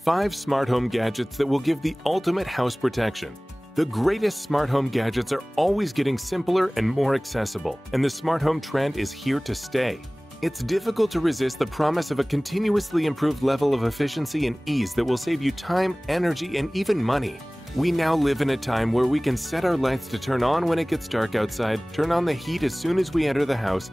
5 smart home gadgets that will give the ultimate house protection. The greatest smart home gadgets are always getting simpler and more accessible, and the smart home trend is here to stay. It's difficult to resist the promise of a continuously improved level of efficiency and ease that will save you time, energy, and even money. We now live in a time where we can set our lights to turn on when it gets dark outside, turn on the heat as soon as we enter the house,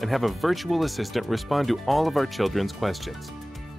and have a virtual assistant respond to all of our children's questions.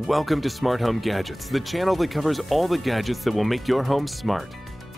Welcome to Smart Home Gadgets, the channel that covers all the gadgets that will make your home smart.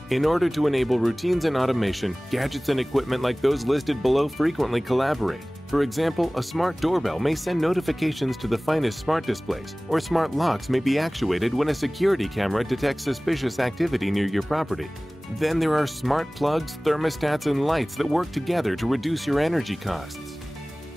In order to enable routines and automation, gadgets and equipment like those listed below frequently collaborate. For example, a smart doorbell may send notifications to the finest smart displays, or smart locks may be actuated when a security camera detects suspicious activity near your property. Then there are smart plugs, thermostats, and lights that work together to reduce your energy costs.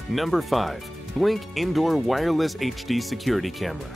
Number 5. Blink Indoor Wireless HD Security Camera.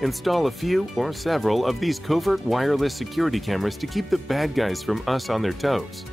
Install a few or several of these covert wireless security cameras to keep the bad guys from us on their toes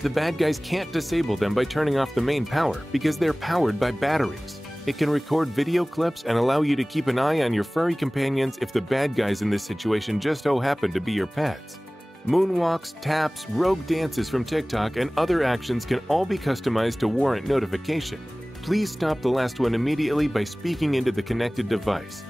the bad guys can't disable them by turning off the main power because they're powered by batteries. It can record video clips and allow you to keep an eye on your furry companions if the bad guys in this situation just so happen to be your pets. Moonwalks, taps, rogue dances from TikTok, and other actions can all be customized to warrant notification. Please stop the last one immediately by speaking into the connected device.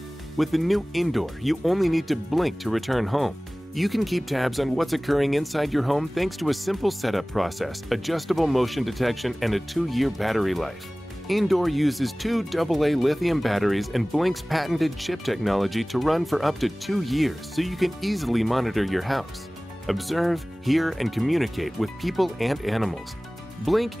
With the new Indoor, you only need to blink to return home. You can keep tabs on what's occurring inside your home thanks to a simple setup process, adjustable motion detection, and a two-year battery life. Indoor uses two AA lithium batteries and Blink's patented chip technology to run for up to two years so you can easily monitor your house. Observe, hear, and communicate with people and animals. Blink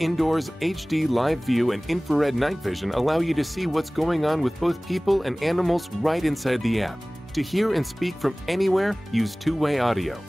Indoor's HD Live View and Infrared Night Vision allow you to see what's going on with both people and animals right inside the app. To hear and speak from anywhere, use two-way audio.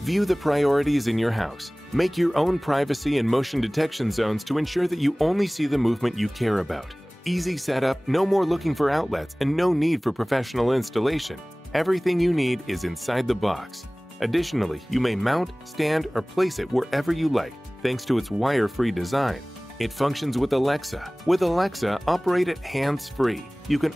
View the priorities in your house. Make your own privacy and motion detection zones to ensure that you only see the movement you care about. Easy setup, no more looking for outlets, and no need for professional installation. Everything you need is inside the box. Additionally, you may mount, stand, or place it wherever you like, thanks to its wire-free design. It functions with Alexa. With Alexa, operate it hands-free. You can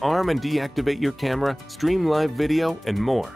arm and deactivate your camera, stream live video, and more.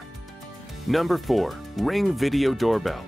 Number 4. Ring Video Doorbell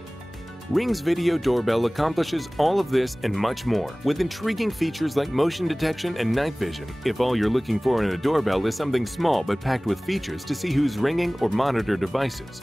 Ring's Video Doorbell accomplishes all of this and much more, with intriguing features like motion detection and night vision, if all you're looking for in a doorbell is something small but packed with features to see who's ringing or monitor devices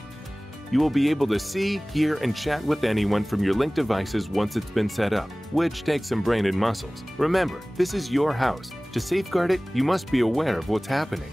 you will be able to see, hear, and chat with anyone from your linked devices once it's been set up, which takes some brain and muscles. Remember, this is your house. To safeguard it, you must be aware of what's happening.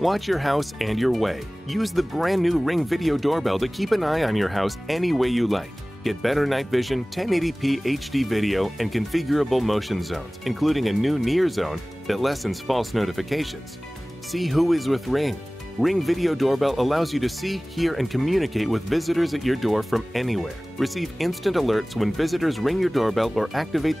Watch your house and your way. Use the brand new Ring Video Doorbell to keep an eye on your house any way you like. Get better night vision, 1080p HD video, and configurable motion zones, including a new near zone that lessens false notifications. See who is with Ring. Ring Video Doorbell allows you to see, hear, and communicate with visitors at your door from anywhere. Receive instant alerts when visitors ring your doorbell or activate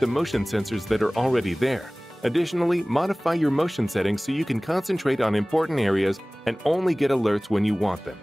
the motion sensors that are already there. Additionally, modify your motion settings so you can concentrate on important areas and only get alerts when you want them.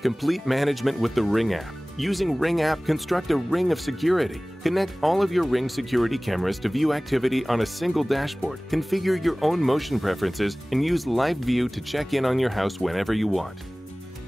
Complete management with the Ring app. Using Ring app, construct a ring of security. Connect all of your Ring security cameras to view activity on a single dashboard. Configure your own motion preferences and use Live View to check in on your house whenever you want.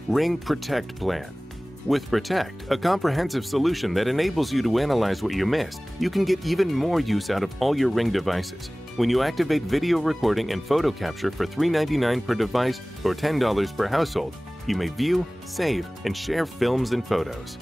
Ring Protect Plan. With Protect, a comprehensive solution that enables you to analyze what you missed, you can get even more use out of all your Ring devices. When you activate video recording and photo capture for $3.99 per device or $10 per household, you may view, save, and share films and photos.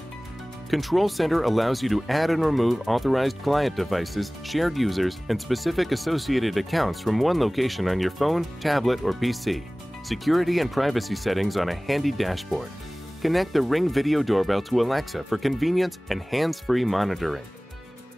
Control Center allows you to add and remove authorized client devices, shared users, and specific associated accounts from one location on your phone, tablet, or PC. Security and privacy settings on a handy dashboard. Connect the Ring Video Doorbell to Alexa for convenience and hands-free monitoring.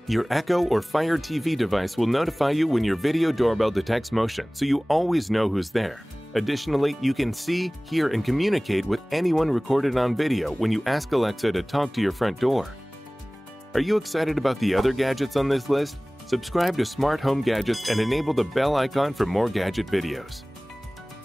Your Echo or Fire TV device will notify you when your video doorbell detects motion so you always know who's there. Additionally, you can see, hear, and communicate with anyone recorded on video when you ask Alexa to talk to your front door. Are you excited about the other gadgets on this list? Subscribe to Smart Home Gadgets and enable the bell icon for more gadget videos.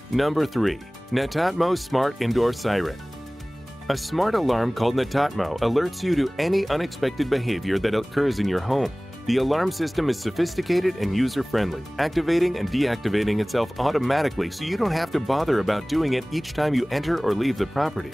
Number 3. Netatmo Smart Indoor Siren A smart alarm called Netatmo alerts you to any unexpected behavior that occurs in your home. The alarm system is sophisticated and user-friendly, activating and deactivating itself automatically so you don't have to bother about doing it each time you enter or leave the property.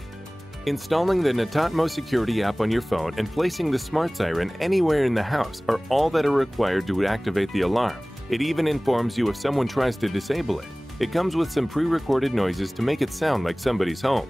Installing the Netatmo security app on your phone and placing the smart siren anywhere in the house are all that are required to activate the alarm. It even informs you if someone tries to disable it. It comes with some pre-recorded noises to make it sound like somebody's home.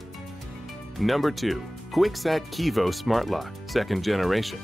Number 2. Kwikset Kevo Smart Lock, second generation.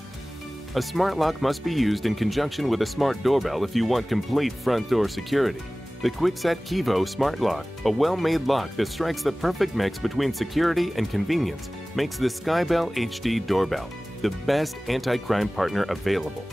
A smart lock must be used in conjunction with a smart doorbell if you want complete front door security. The Kwikset Kevo Smart Lock, a well-made lock that strikes the perfect mix between security and convenience, makes the Skybell HD doorbell the best anti-crime partner available.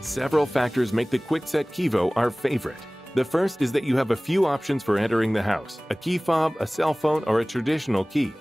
Several factors make the Kwikset Kevo our favorite. The first is that you have a few options for entering the house, a key fob, a cell phone, or a traditional key.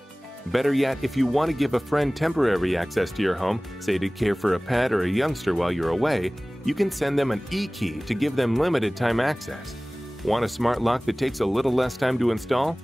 Better yet, if you want to give a friend temporary access to your home, say to care for a pet or a youngster while you're away, you can send them an e-key to give them limited time access. Want a smart lock that takes a little less time to install?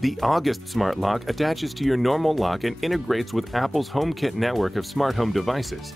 The August Smart Lock attaches to your normal lock and integrates with Apple's HomeKit network of smart home devices.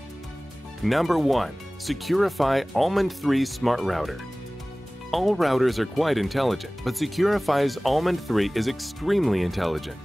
Number 1. Securifi Almond 3 Smart Router All routers are quite intelligent, but Securifi's Almond 3 is extremely intelligent.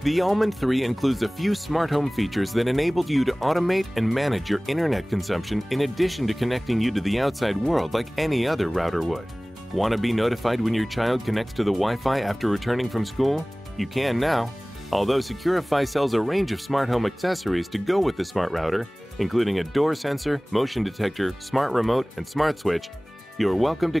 The Almond 3 includes a few smart home features that enable you to automate and manage your internet consumption in addition to connecting you to the outside world like any other router would. Want to be notified when your child connects to the Wi-Fi after returning from school? You can now. Although Securifi sells a range of smart home accessories to go with the smart router, including a door sensor, motion detector, smart remote, and smart switch, you are welcome to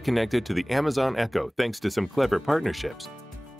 connect it to the Amazon Echo thanks to some clever partnerships.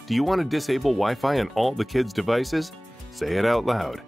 Do you want to disable Wi-Fi on all the kids' devices? Say it out loud.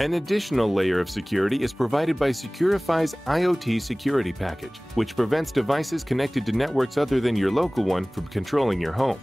An additional layer of security is provided by Securifi's IoT security package, which prevents devices connected to networks other than your local one from controlling your home.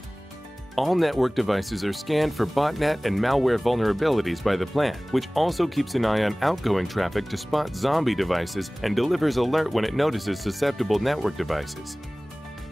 All network devices are scanned for botnet and malware vulnerabilities by the plan, which also keeps an eye on outgoing traffic to spot zombie devices and delivers alert when it notices susceptible network devices.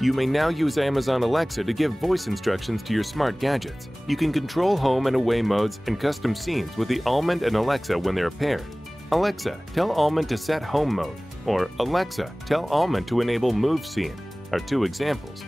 You may now use Amazon Alexa to give voice instructions to your smart gadgets. You can control home and away modes and custom scenes with the Almond and Alexa when they're paired. Alexa, tell Almond to set home mode, or Alexa, tell Almond to enable move scene, are two examples.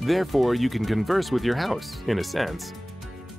Therefore, you can converse with your house, in a sense.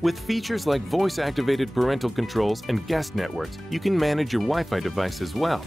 With features like voice-activated parental controls and guest networks, you can manage your Wi-Fi device as well.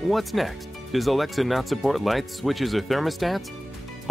What's next? Does Alexa not support lights, switches, or thermostats?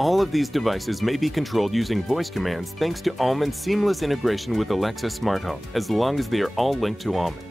All of these devices may be controlled using voice commands thanks to Almond's seamless integration with Alexa Smart Home, as long as they are all linked to Almond.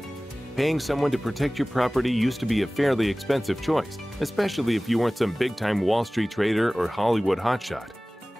Paying someone to protect your property used to be a fairly expensive choice, especially if you weren't some big-time Wall Street trader or Hollywood hotshot.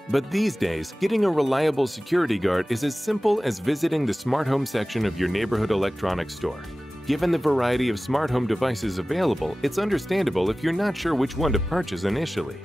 But these days, getting a reliable security guard is as simple as visiting the smart home section of your neighborhood electronics store. Given the variety of smart home devices available, it's understandable if you're not sure which one to purchase initially.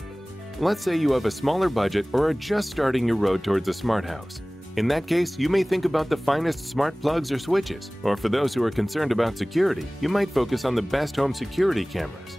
Let's say you have a smaller budget or are just starting your road towards a smart house. In that case, you may think about the finest smart plugs or switches, or for those who are concerned about security, you might focus on the best home security cameras.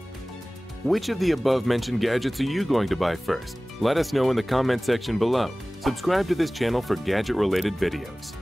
Which of the above mentioned gadgets are you going to buy first? Let us know in the comment section below. Subscribe to this channel for gadget-related videos.